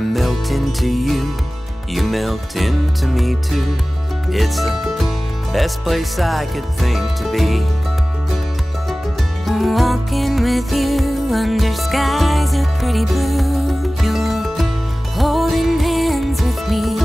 I melt into you, you melt into me too. It's the best place I could think to be. Walking with you under skies of pretty blue. You're holding hands with me.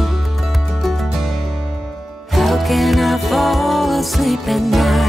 How can I fall asleep at night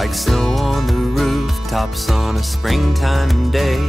Like snow on the rooftops on a springtime day.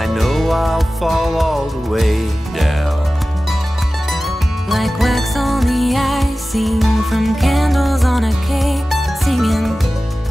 I know I'll fall all the way down. Like wax on the icing from candles on a cake, singing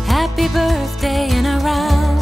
happy birthday in a round.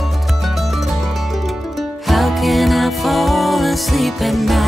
How can I fall asleep at night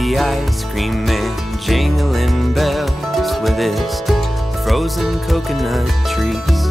the ice cream man jingling bells with his frozen coconut trees.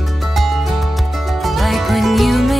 like when you